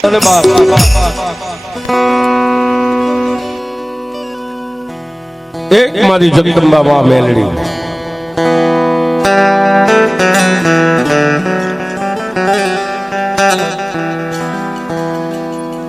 એક મારી જગદંબા માં મેલડી.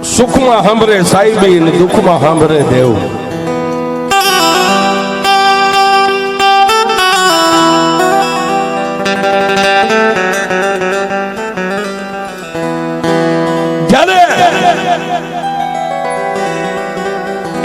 સુખમાં સાંભળે સાહેબી ને દુઃખમાં સાંભળે દેવ.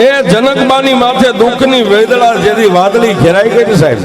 એ જનકબાની માથે દુઃખની વેદળા જેથી વાદળી ઘેરાઈ ગઈ સાહેબ.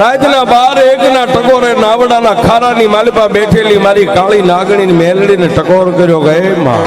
રાતના બાર એકના ટકોરે નાવડાના ખારાની માલિપા બેઠેલી મારી કાળી નાગણી મેલડીને ટકોર કર્યો ગયે માં.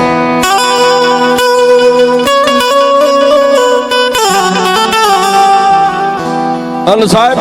અને સાહેબ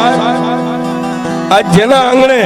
આજ જેના આંગણે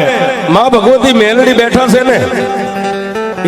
માં ભગવતી મેલડી બેઠા છે ને,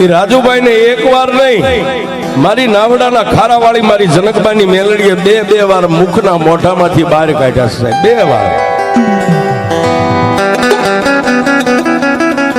એ રાજુભાઈ ને એક વાર નહીં મારી નાવડાના ખારાવાળી મારી જનકબાની મેલડીએ બે બે વાર મુખના મોઢામાંથી બહાર કાઢ્યા છે સાહેબ. બે વાર.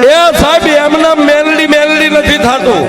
એ સાહેબ, એમના મેલડી મેલડી નથી થતું.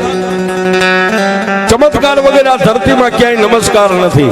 ચમત્કાર વગર આ ધરતીમાં ક્યાંય નમસ્કાર નથી.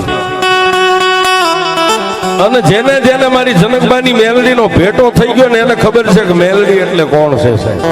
અને જેને જેને મારી જનકબાની મેલડીનો ભેટો થઈ ગયો ને એને ખબર છે કે મેલડી એટલે કોણ છે સાહેબ.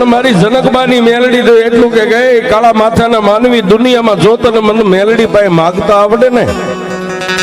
પણ મારી જનકબાની મેલડી તો એટલું કે ગઈ, કાળા માથાના માનવી દુનિયામાં જોતો ને મને મેલડી પાસે માગતા આવડે ને,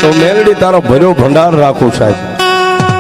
તો મેલડી તારો ભર્યો ભંડાર રાખું સાહેબ.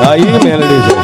હા ઈ મેલડી છે.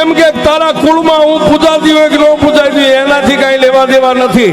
એમ કે તારા કુળમાં હું પૂજાતી હોય કે ન પૂજાતી એનાથી કઈ લેવા દેવા નથી.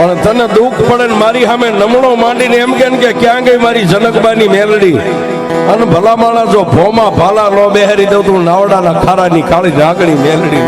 પણ તને દુઃખ પડે ને મારી સામે નમણો માંડીને એમ કે કે ક્યાં ગઈ મારી જનકબાની મેલડી? અને ભલા માણસ જો ભોમાં ભાલા નો બેહરી દઉં તું નાવડાના ખારાની કાળી ઢાંકણી મેલડી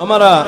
અમારા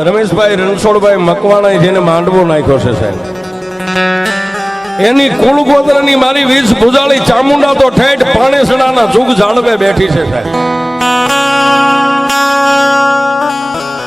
રમેશભાઈ રણછોડભાઈ મકવાણાએ જેને માંડવો નાખ્યો છે સાહેબ. એની કુળગોત્રની મારી વીજ ભુજાળી ચામુંડા તો ઠેઠ પાણેસણાના જુગ જાળવે બેઠી છે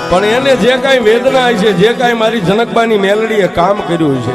પણ એને જે કાંઈ વેદના છે, જે કાંઈ મારી જનકબાની મેલડીએ કામ કર્યું છે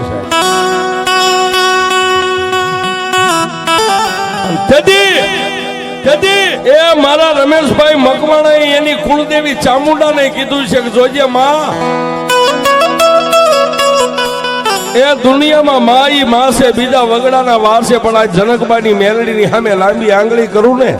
એ મારા રમેશભાઈ મકવાણાએ એની કુળદેવી ચામુંડાને કીધું છે કે, જોજે માં એ દુનિયામાં માઈ, માસે, બીજા વગડાના વારસે પણ આ જનકબાની મેલડીની સામે લાંબી આંગળી કરું ને.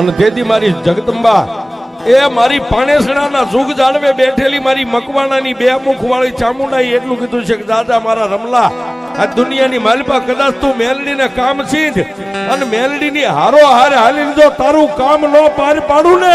અને તેથી મારી જગદંબા, એ મારી પાણેસણાના સુખ જાળવે બેઠેલી મારી મકવાણાની બે મુખ વાળી ચામુંડાએ એટલું કીધું છે કે, દાદા, મારા રમલા, આ દુનિયાની માલિપા કદાચ તું મેલડીને કામ છીંધ અને મેલડીની હારો હારે હાલીને જો તારું કામ ન પાર પાડું ને,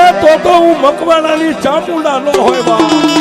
એ તો તો હું મકવાણાની ચામુંડા ન હોય બા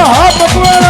એ હા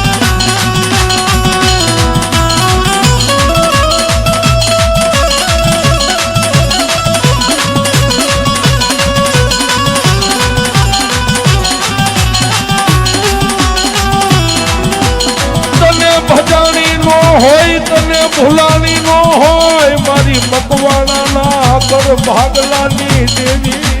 કર ભાગલાની દેવી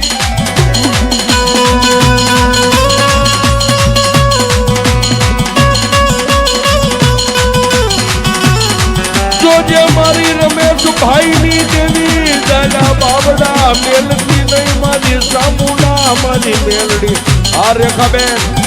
જોજે મારી રમેશ ભાઈની દેવી દાદા બાબડા મેલતી નહીં મારી સામુડા મારી મેલડી આ રેખાબેન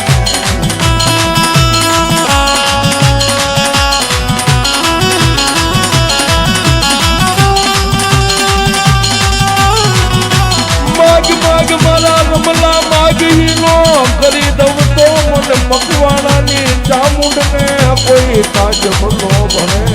મકવાણાની ચામુંડને કોઈ તાજ નો ભણે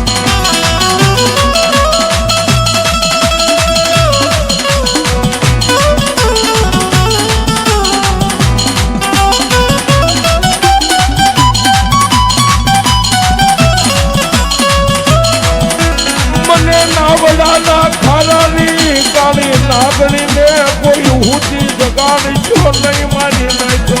નાવડાના ખારાની કાળી નાગણીને કોઈ ઊંચી જગાડશો નહીં મારી નાખો.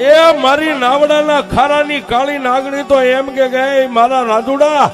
એ મારી નાવડાના ખારાની કાળી નાગણી તો એમ કે ગઈ મારા રાજુડા,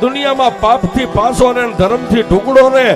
દુનિયામાં પાપથી પાસો ને ધર્મથી ટુકડો રે.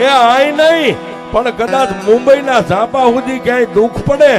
એ આય નહીં. પણ કદાચ મુંબઈના ઝાપા સુધી ક્યાંય દુઃખ પડે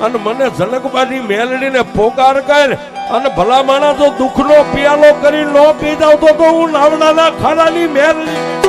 અને મને જનકબાની મેલડીને પોકાર કર અને ભલા માણસો દુઃખનો પિયાલો કરી ન પી જાવ તો હું નાવડાના ખાડાની મેલડી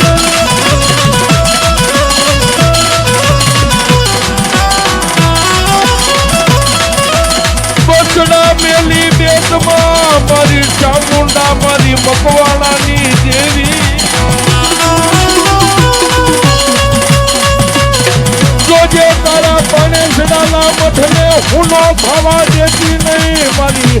મઠને હુનો થવા દેતી નહીં. મારી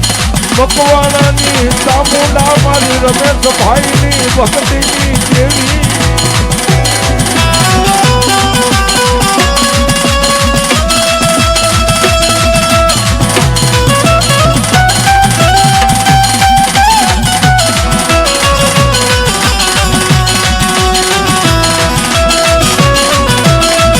મકવાણાની ચામુંડા મારી રમેશભાઈની ભક્તિની દેવી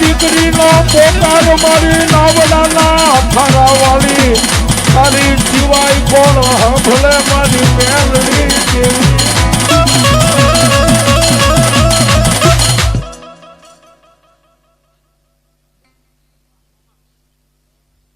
દીકરીનો પોકાર મારી નાવડાના ફરાવાળી તારી સિવાય કોણ હંભળે મારી મેલડી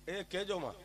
એ કેજો માં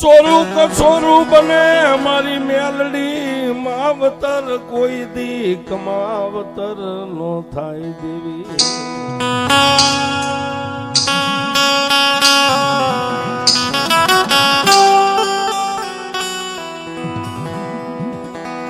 સોરું સ્વરૂપ ને મારી મેલડી માવતર કોઈ દી કમાવતર નો થાય દેવી.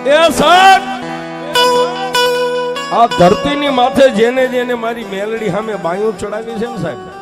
એ સાહેબ, આ ધરતીની માથે જેને જેને મારી મેલડી સામે બાયું ચડાવી છે ને સાહેબ?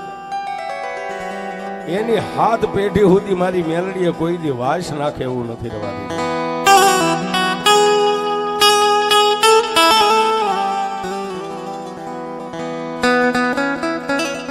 એની હાથ પેઢી સુધી મારી મેલડીએ કોઈ દી વાસ નાખે એવું નથી રવા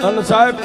અને સાહેબ,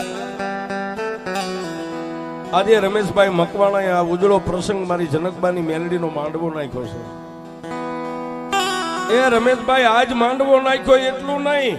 આજે રમેશભાઈ મકવાણાએ આ ઉજળો પ્રસંગ મારી જનકબાની મેલડીનો માંડવો નાખ્યો છે. એ રમેશભાઈ, આજ માંડવો નાખ્યો એટલું નહીં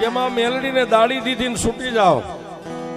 કે માં મેલડીને દાડી દીધી ને છૂટી જાઓ.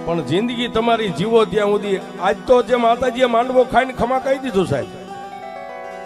પણ જિંદગી તમારી જીવો ત્યાં સુધી આજ તો જે માતાજીએ માંડવો ખાઈને ખમા કહી દીધું સાહેબ.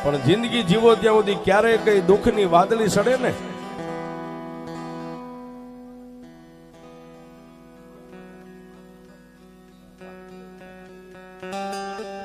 પણ જિંદગી જીવો ત્યાં સુધી ક્યારેય કઈ દુઃખની વાદળી સડે ને?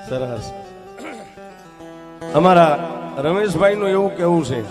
સરસ. અમારા રમેશભાઈ નું એવું કેવું છે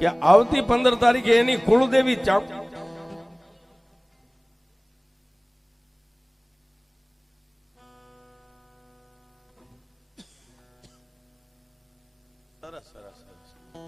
કે આવતી પંદર તારીખે એની કુળદેવી ચામ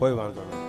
કોઈ વાંધો નહીં.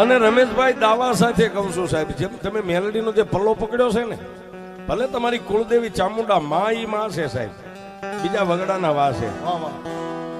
અને રમેશભાઈ દાવા સાથે કહું છું સાહેબ જેમ તમે મેલડીનો જે પલ્લો પકડ્યો છે ને ભલે તમારી કુળદેવી ચામુંડા માં ઈ માં છે સાહેબ બીજા વગડાના વા છે.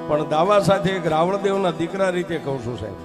પણ દાવા સાથે એક રાવણદેવના દીકરા રીતે કહું છું સાહેબ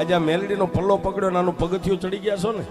આજે આ મેલડીનો પલ્લો પકડ્યો નાનું પગથિયું ચડી ગયા છો ને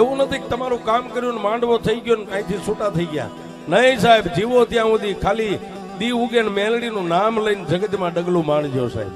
એવું નથી કે તમારું કામ કર્યું ને માંડવો થઈ ગયો ને અહીંથી છૂટા થઈ ગયા. નહીં સાહેબ જીવો ત્યાં સુધી ખાલી દી ઉગે ને મેલડીનું નામ લઈને જગતમાં ડગલું માણજો સાહેબ.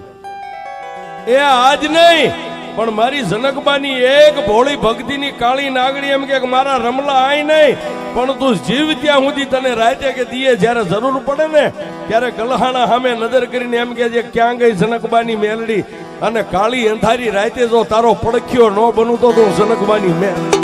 એ આજ નહીં, પણ મારી જનકબાની એક ભોળી ભક્તિની કાળી નાગડી એમ કે મારા રમલા આય નહીં, પણ તું જીવ ત્યાં સુધી તને રાતે કે દીએ જ્યારે જરૂર પડે ને, ત્યારે ગલહાણા સામે નજર કરીને એમ કે છે ક્યાં ગઈ જનકબાની મેલડી? અને કાળી અંધારી રાતે જો તારો પડખ્યો ન બનવું તો તું જનકબાની મેલ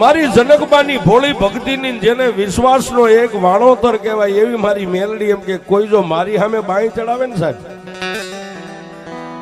મારી જનકબાની ભોળી ભક્તિની જેને વિશ્વાસનો એક વાણોતર કહેવાય એવી મારી મેલડી એમ કે કોઈ જો મારી સામે બાઈ ચડાવે ને સાહેબ,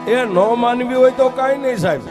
એ ન માનવી હોય તો કાંઈ નહીં સાહેબ.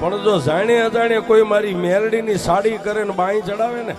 પણ જો જાણે અજાણે કોઈ મારી મેલડીની સાડી કરે ને બાઈ ચડાવે ને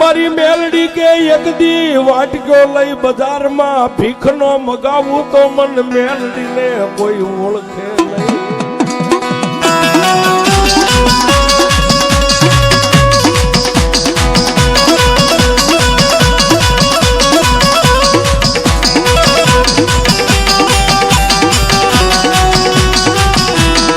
મારી મેલડી કે એક દી વાટક્યો લઈ બજારમાં ભીખનો મગાવું તો મન મેલડીને કોઈ ઓળખે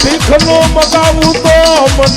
ભીખનો મન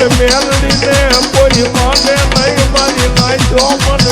મેલડીને કોઈ માને નહીં મારી નાખ્યો મન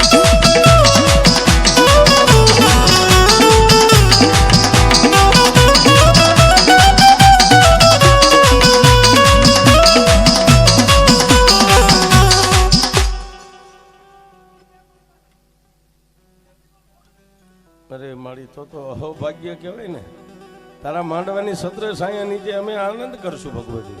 સત્ર સાયા નીચે અમે આનંદ કરશું ભગવતી.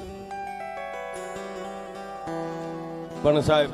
પણ સાહેબ,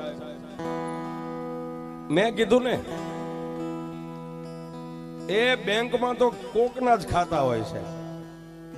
મેં કીધું ને, એ બેંકમાં તો કોકના જ ખાતા હોય છે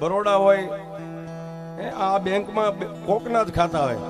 બરોડા હોય આ બેંકમાં કોકના જ ખાતા હોય.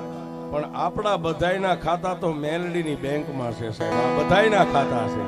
પણ આપણા બધાયના ખાતા તો મેલડીની બેંકમાં છે સાહેબ. આ બધાયના ખાતા છે.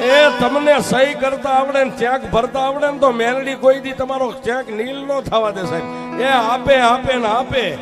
એ તમને સહી કરતા આવડે ને ચેક ભરતા આવડે ને તો મેલડી કોઈ દી તમારો ચેક નીલ નો થવા દે સાહેબ. એ આપે આપે ને આપે.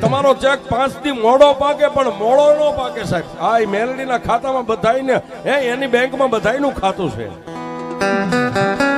તમારો ચેક પાંચથી મોડો પાકે પણ મોડો નો પાકે સાહેબ. આ એ મેલડીના ખાતામાં બધાઈને હે, એની બેંકમાં બધાયનું ખાતું છે.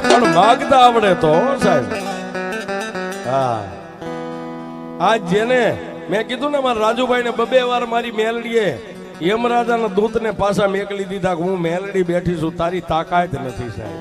પણ માગતા આવડે તો સાહેબ. હા. આજ જેને, મેં કીધું ને મારા રાજુભાઈ ને બબે વાર મારી મેલડીએ યમરાજાના દૂતને પાછા મેકલી દીધા હું મેલડી બેઠી છું, તારી તાકાત નથી સાહેબ.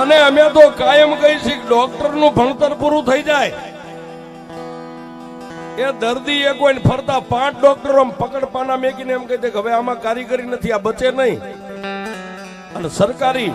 અને અમે તો કાયમ કહી છીએ ડોક્ટરનું ભણતર પૂરું થઈ જાય. એ દર્દી એ કોઈ ફરતા પાંચ ડોક્ટરો પકડ પાના મેકીને એમ કહી દે કે હવે આમાં કારીગરી નથી, આ બચે નહીં. અને સરકારી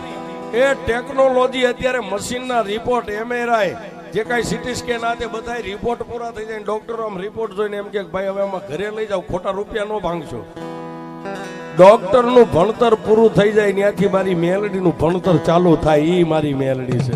એ ટેકનોલોજી અત્યારે મશીનના રિપોર્ટ એમઆરઆઈ જે કાંઈ સિટી સ્કેન આ તે બધા રિપોર્ટ પૂરા થઈ જાય ડોક્ટરો આમ રિપોર્ટ જોઈને એમ કે ભાઈ હવે આમાં ઘરે લઈ જાઓ, ખોટા રૂપિયા ન ભાંગશો. ડોક્ટરનું ભણતર પૂરું થઈ જાય ત્યાંથી મારી મેલડીનું ભણતર ચાલુ થાય એ મારી મેલડી છે.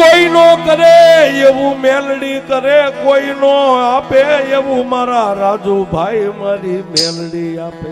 કોઈનો કરે એવું મેલડી કરે કોઈનો આપે એવું મારા રાજુભાઈ મારી મેલડી આપે.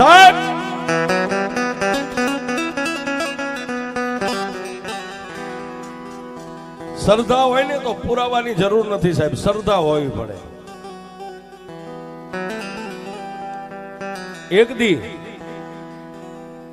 સાહેબ! શ્રદ્ધા હોય ને તો પુરાવાની જરૂર નથી સાહેબ. શ્રદ્ધા હોવી પડે. એક દી.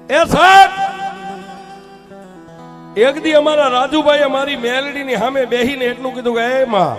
એ સાહેબ! એક દી અમારા રાજુભાઈ અમારી મેલડીની સામે બેહીને એટલું કીધું કે, એ માં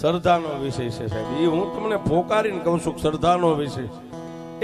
શ્રદ્ધાનો વિષય છે સાહેબ. એ હું તમને પોકારીને કહું છું શ્રદ્ધાનો વિષય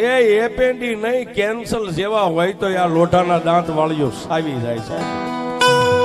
એ એપેન્ડી નહીં, કેન્સલ જેવા હોય તો આ લોઢાના દાંત વાળીઓ સાવી જાય છે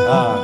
હા.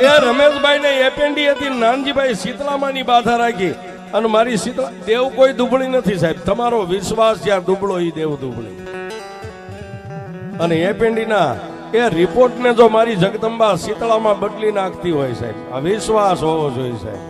એ રમેશભાઈ ને એપેન્ડી હતી, નાનજીભાઈ શીતલામાની બાધા રાખી. અને મારી શીતલા દેવ કોઈ દુબળી નથી સાહેબ. તમારો વિશ્વાસ જ્યાં દુબળો એ દેવ દુબળી. અને એપેન્ડીના એ રિપોર્ટને જો મારી જગદંબા શીતળામાં બદલી નાખતી હોય સાહેબ, આ વિશ્વાસ હોવો જોઈએ સાહેબ.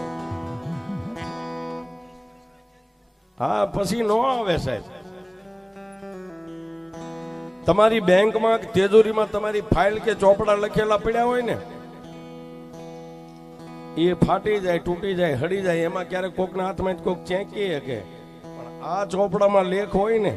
હા, પછી નો આવે સાહેબ. તમારી બેંકમાં તેજુરીમાં તમારી ફાઇલ કે ચોપડા લખેલા પડ્યા હોય ને, એ ફાટી જાય, તૂટી જાય હડી જાય, એમાં ક્યારેક કોકના હાથમાં કોક ચેંકી શકે. પણ આ ચોપડામાં લેખ હોય ને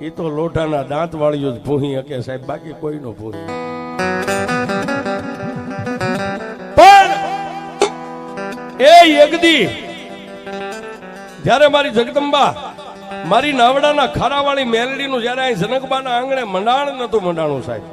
એ તો લોઢાના દાંત વાળીઓ જ ભૂહી હકે સાહેબ, બાકી કોઈ નો ભૂહી. પણ એ યગદી જ્યારે મારી જગદંબા મારી નાવડાના ખારાવાળી મેલડીનું જ્યારે અહીં જનકબાના આંગણે મંડાણ નતું મંડાણું સાહેબ.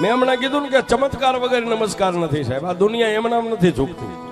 મેં હમણાં કીધું ને કે ચમત્કાર વગર નમસ્કાર નથી સાહેબ. આ દુનિયા એમનામ નથી ઝૂકતી.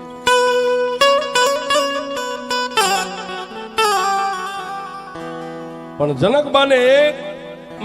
પણ જનકબાને એક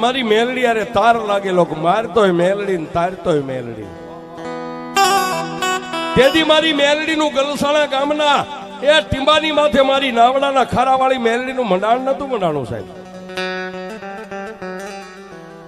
મારી મેલડી અરે તાર લાગેલો મારતોય મેલડી ને તારતોય મેલડી. તેથી મારી મેલડીનું ગલસાણા ગામના એ ટીંબાની માથે મારી નાવડાના ખારાવાળી મેલડીનું મંડાણ નતું મંડાણું સાહેબ.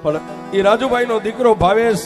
પણ એ રાજુભાઈનો દીકરો ભાવેશ,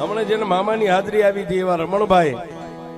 હમણાં જેને મામાની હાજરી આવી હતી એવા રમણભાઈ,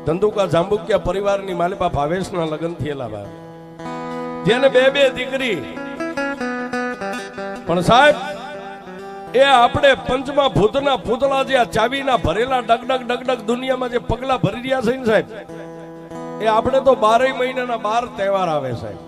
ધંધુકા જાંબુકિયા પરિવારની માલિપા ભાવેશના લગ્ન થયેલા ભાઈ જેને બે બે દીકરી પણ સાહેબ, એ આપણે પંચમા ભૂતના પૂતળા જે આ ચાવીના ભરેલા ડગડગ ડગડગ દુનિયામાં જે પગલા ભરી રહ્યા છે ને સાહેબ, એ આપણે તો બારેય મહિનાના બાર તહેવાર આવે સાહેબ.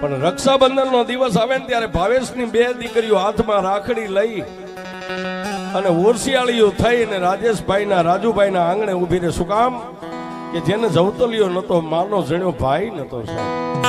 પણ રક્ષાબંધન નો દિવસ આવે ને ત્યારે ભાવેશની બે દીકરીઓ હાથમાં રાખડી લઈ અને ઓરસિયાળીઓ થઈ અને રાજેશભાઈના, રાજુભાઈના આંગણે ઊભી રહે. શું કામ? કે જેને જવતલિયો નતો માનો જણ્યો ભાઈ નતો સાહેબ.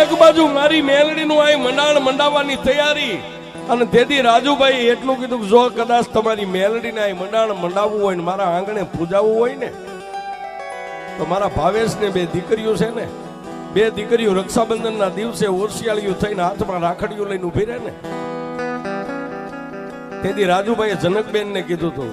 એક બાજુ મારી મેલડીનું આ મંડાણ મંડાવવાની તૈયારી અને તેથી રાજુભાઈ એટલું કીધું જો કદાચ તમારી મેલડીને આ મંડાણ મંડાવવું હોય ને મારા આંગણે પૂજાવવું હોય ને, તો મારા ભાવેશને બે દીકરીઓ છે ને, બે દીકરીઓ રક્ષાબંધનના દિવસે ઓરસિયાળીયું થઈને હાથમાં રાખડીઓ લઈને ઊભી રહે ને. તેથી રાજુભાઈએ જનકબેનને કીધું હતું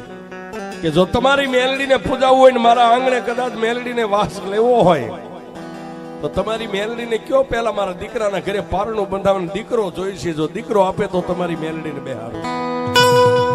કે જો તમારી મેલડીને પૂજાવવું હોય ને મારા આંગણે કદાચ મેલડીને વાસ લેવો હોય તો તમારી મેલડીને કયો પહેલા મારા દીકરાના ઘરે પારણું બંધાવવાનો દીકરો જોઈશે જો દીકરો આપે તો તમારી મેલડીને બેહારું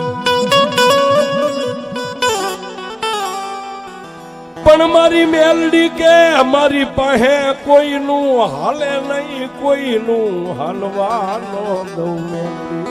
પણ મારી મેલડી કે મારી પાસે કોઈનું હાલે નહીં, કોઈનું હાલવાનો દઉં મેલડી.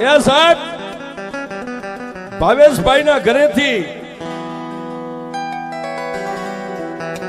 એ સાહેબ ભાવેશભાઈના ઘરેથી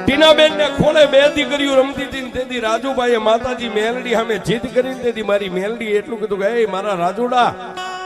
ટીનાબેન ને ખોળે બે દીકરીઓ રમતી હતી ને તેથી રાજુભાઈએ માતાજી મેલડી સામે જીત કરીને તેથી મારી મેલડી એટલું કીધું કે, "એ મારા રાજુડા,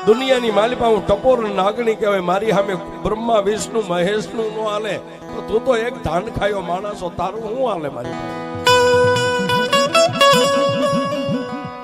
દુનિયાની માલિપા, હું ટપોર નાગણી કહેવાય, મારી સામે બ્રહ્મા, વિષ્ણુ, મહેશનું નું નો હાલે. તો તું એક ધાન ખાયો માણસો, તારું શું હાલે મારી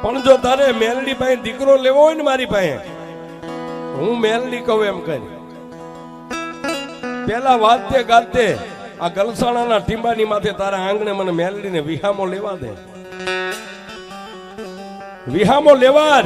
પણ જો તારે મેલડી પાસે દીકરો લેવો હોય ને મારી પાસે હું મેલડી કહું એમ કરી. પેલા વાતે ગાતે આ ગલસાણાના ટીંબાની માથે તારા આંગણે મને મેલડીને વિહામો લેવા દે. વિહામો લેવા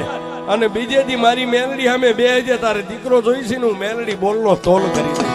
અને બીજે દી મારી મેલડી સામે બે જે તારે દીકરો જોઈશી હું મેલડી બોલનો તોલ કરી દઈશ.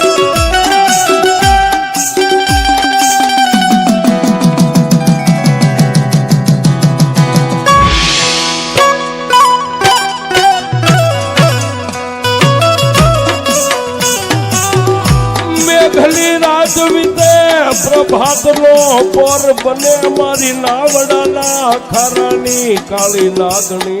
બને મારી નાવડાના ખરાની કાળી લાગણી.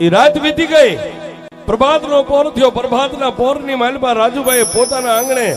એ રાત વીતી ગઈ. પ્રભાત નો પોર થયો. પ્રભાત ના પોરની માલપા રાજુભાઈ પોતાના આંગણે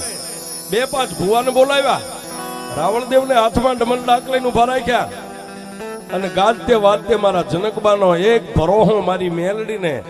બે પાંચ ભુવાને બોલાવ્યા. રાવણદેવ ને હાથમાં ડમણ ડાક લઈને ઊભા રાખ્યા. અને ગાજતે વાજતે મારા જનકબાનો એક ભરોહો મારી મેલડીને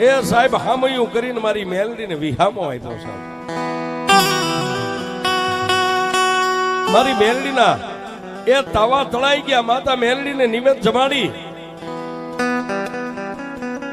એ સાહેબ, હામયું કરીને મારી મેલડીને વિહામો આપ્યો સાહેબ મારી મેલડીના એ તાવા તળાઈ ગયા, માતા મેલડીને નિવેદ જમાડી.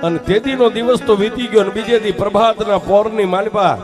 અને તેદીનો દિવસ તો વીતી ગયો અને બીજે દી પ્રભાતના પોરની માલપા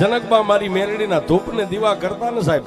જનકબા મારી મેલડીના ધૂપને દીવા કરતા ને સાહેબ.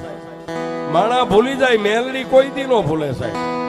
માણા ભૂલી જાય, મેલડી કોઈ દી નો ભૂલે સાહેબ.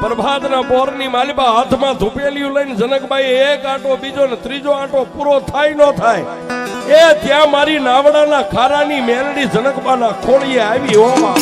પ્રભાતના પોરની માલિબા હાથમાં ધૂપેલિયું લઈને જનકભાઈ એક આંટો, બીજો ને ત્રીજો આંટો પૂરો થાય નો થાય. એ ત્યાં મારી નાવડાના ખારાની મેલડી જનકબાના ખોળીએ આવી હોવા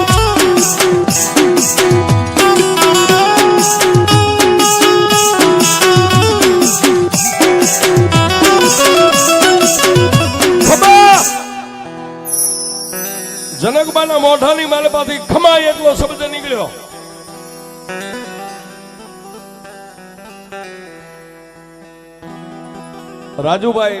રાજુભાઈ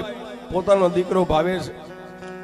પોતાનો દીકરો ભાવેશ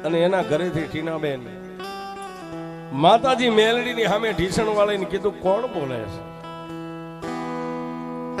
અને એના ઘરેથી ટીનાબેન માતાજી મેલડીની સામે ઢીસણ વાળીને કીધું, કોણ બોલે છે?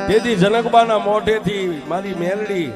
તેથી જનકબાના મોઢેથી મારી મેલડી,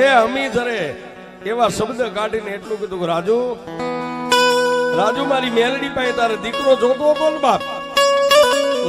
એ અમી જરે એવા શબ્દ કાઢીને એટલું કીધું રાજુ રાજુ મારી મેલડી પાસે તારે દીકરો જોતો હતો ને બાપ.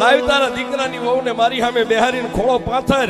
લાવી તારા દીકરાની વહુને મારી સામે બેહારીને ખોળો પાથર.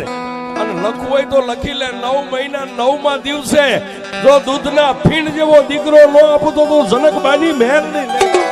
અને લખવું હોય તો લખી લે નવ મહિના, નવમા દિવસે જો દૂધના ફીણ જેવો દીકરો ન આપતો તો જનકબાની મેલડી નહીં.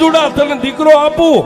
રાજુડા તને દીકરો આપું.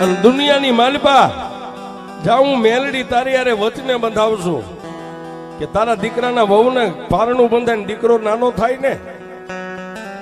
અને દુનિયાની માલિપા, જા હું મેલડી તારી હારે વચને બંધાવશું. કે તારા દીકરાના વહુને પારણું બંધાય દીકરો નાનો થાય ને?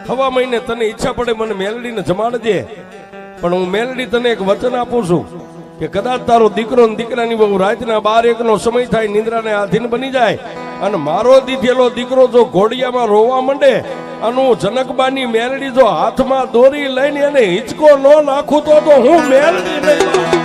હવા મહિને તને ઈચ્છા પડે મને મેલડીને જમાડજે. પણ હું મેલડી તને એક વચન આપું છું કે કદાચ તારો દીકરો દીકરાની બહુ રાતના બાર એક નો સમય થાય, નિંદ્રાને આધીન બની જાય. અને મારો દીધેલો દીકરો જો ઘોડિયામાં રોવા માંડે, અને જનકબાની મેલડી જો હાથમાં દોરી લઈને એને હિંચકો ન નાખું તો હું મેલડી નહીં.